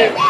Amen.